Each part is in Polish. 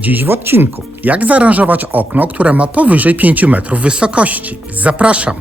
Dziś w odcinku. Jak zaaranżować okno, które ma powyżej 5 metrów wysokości? Zapraszam.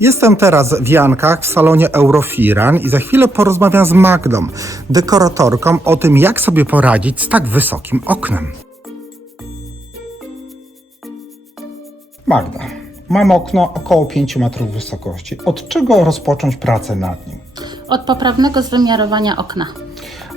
Jestem teraz w Jankach w salonie Eurofiran i za chwilę porozmawiam z Magdą, dekoratorką, o tym, jak sobie poradzić z tak wysokim oknem. Magda, mam okno około 5 metrów wysokości. Od czego rozpocząć pracę nad nim? Od poprawnego zwymiarowania okna.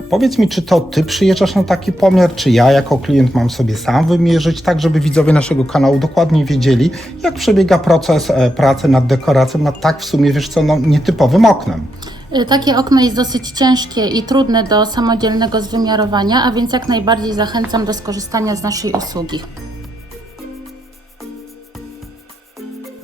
Powiedz mi, czy to ty przyjeżdżasz na taki pomiar, czy ja jako klient mam sobie sam wymierzyć, tak żeby widzowie naszego kanału dokładnie wiedzieli, jak przebiega proces e, pracy nad dekoracją, nad tak w sumie, wiesz co, no, nietypowym oknem. Y, Takie okno jest dosyć ciężkie i trudne do samodzielnego zwymiarowania, a więc jak najbardziej zachęcam do skorzystania z naszej usługi.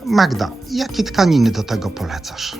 Magda, jakie tkaniny do tego polecasz?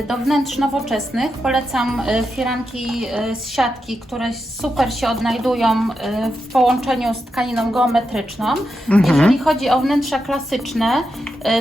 Y, Do wnętrz nowoczesnych polecam y, firanki y, z siatki, które super się odnajdują w połączeniu z tkaniną geometryczną. Jeżeli chodzi o wnętrza klasyczne,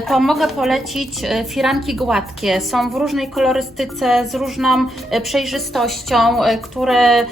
to mogę polecić y, firanki gładkie. Są w różnej kolorystyce, z różną y, przejrzystością, które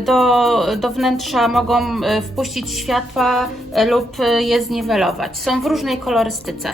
do, do wnętrza mogą wpuścić światła lub je zniwelować. Są w różnej kolorystyce.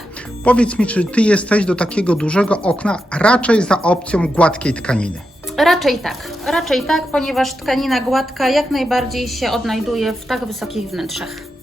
Powiedz mi, czy ty jesteś do takiego dużego okna raczej za opcją gładkiej tkaniny? Raczej tak, raczej tak, ponieważ tkanina gładka jak najbardziej się odnajduje w tak wysokich wnętrzach.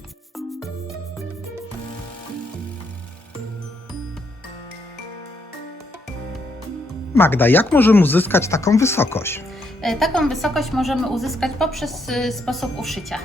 Magda, jak możemy uzyskać taką wysokość? E, Taką wysokość możemy uzyskać poprzez y, sposób uszycia.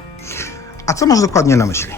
A co masz dokładnie na myśli?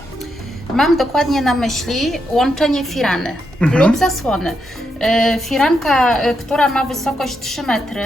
Mam dokładnie na myśli łączenie firany lub zasłony. E, Firanka, e, która ma wysokość 3 metry,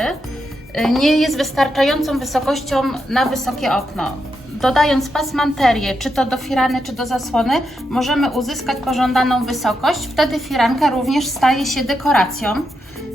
e, nie jest wystarczającą wysokością na wysokie okno. Dodając pasmanterię, czy to do firany, czy do zasłony, możemy uzyskać pożądaną wysokość. Wtedy firanka również staje się dekoracją,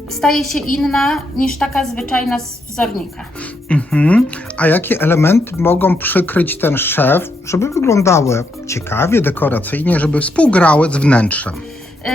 staje się inna niż taka zwyczajna z wzornika. Mhm. A jakie elementy mogą przykryć ten szef, żeby wyglądały ciekawie, dekoracyjnie, żeby współgrały z wnętrzem?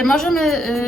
Y, Możemy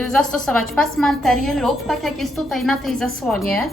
y, zastosować pasmanterię lub, tak jak jest tutaj na tej zasłonie,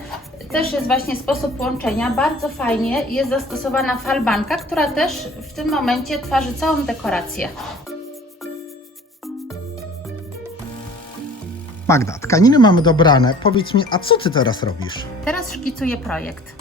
też jest właśnie sposób łączenia. Bardzo fajnie jest zastosowana falbanka, która też w tym momencie tworzy całą dekorację. Magda, tkaniny mamy dobrane. Powiedz mi, a co ty teraz robisz? Teraz szkicuję projekt.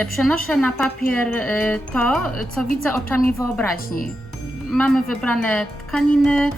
Y, Przenoszę na papier y, to, co widzę oczami wyobraźni. Mamy wybrane tkaniny,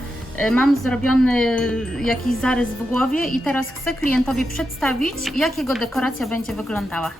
y, mam zrobiony jakiś zarys w głowie i teraz chcę klientowi przedstawić, jak jego dekoracja będzie wyglądała.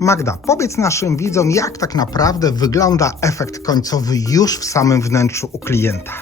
Magda, powiedz naszym widzom, jak tak naprawdę wygląda efekt końcowy już w samym wnętrzu u klienta.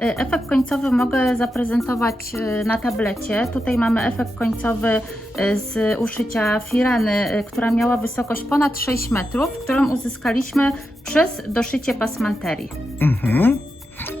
E, Efekt końcowy mogę zaprezentować e, na tablecie. Tutaj mamy efekt końcowy e, z uszycia firany, która miała wysokość ponad 6 metrów, którą uzyskaliśmy przez doszycie pasmanterii. Mhm.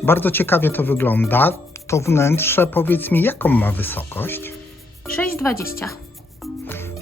Bardzo ciekawie to wygląda. To wnętrze, powiedz mi, jaką ma wysokość? 6,20.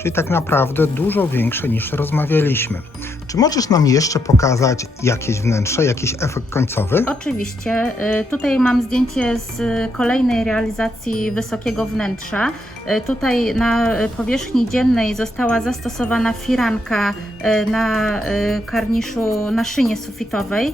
Czyli tak naprawdę dużo większe niż rozmawialiśmy. Czy możesz nam jeszcze pokazać jakieś wnętrze, jakiś efekt końcowy? Oczywiście. e, Tutaj mam zdjęcie z kolejnej realizacji wysokiego wnętrza. E, Tutaj na powierzchni dziennej została zastosowana firanka e, na karniszu, na szynie sufitowej.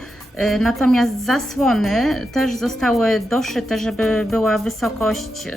Natomiast zasłony też zostały doszyte, żeby była wysokość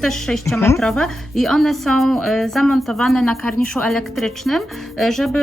też 6-metrowa i one są e, zamontowane na karniszu elektrycznym, e, żeby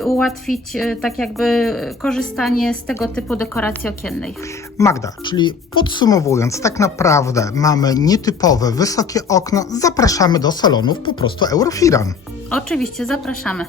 e, ułatwić tak jakby korzystanie z tego typu dekoracji okiennej. Magda, czyli podsumowując, tak naprawdę mamy nietypowe, wysokie okno. Zapraszamy do salonów po prostu Eurofiran. Oczywiście zapraszamy.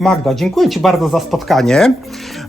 Magda, dziękuję Ci bardzo za spotkanie.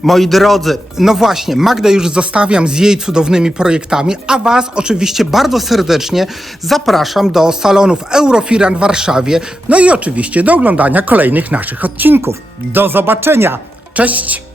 Moi drodzy, no właśnie, Magdę już zostawiam z jej cudownymi projektami, a Was oczywiście bardzo serdecznie zapraszam do salonów Eurofiran w Warszawie, no i oczywiście do oglądania kolejnych naszych odcinków. Do zobaczenia! Cześć!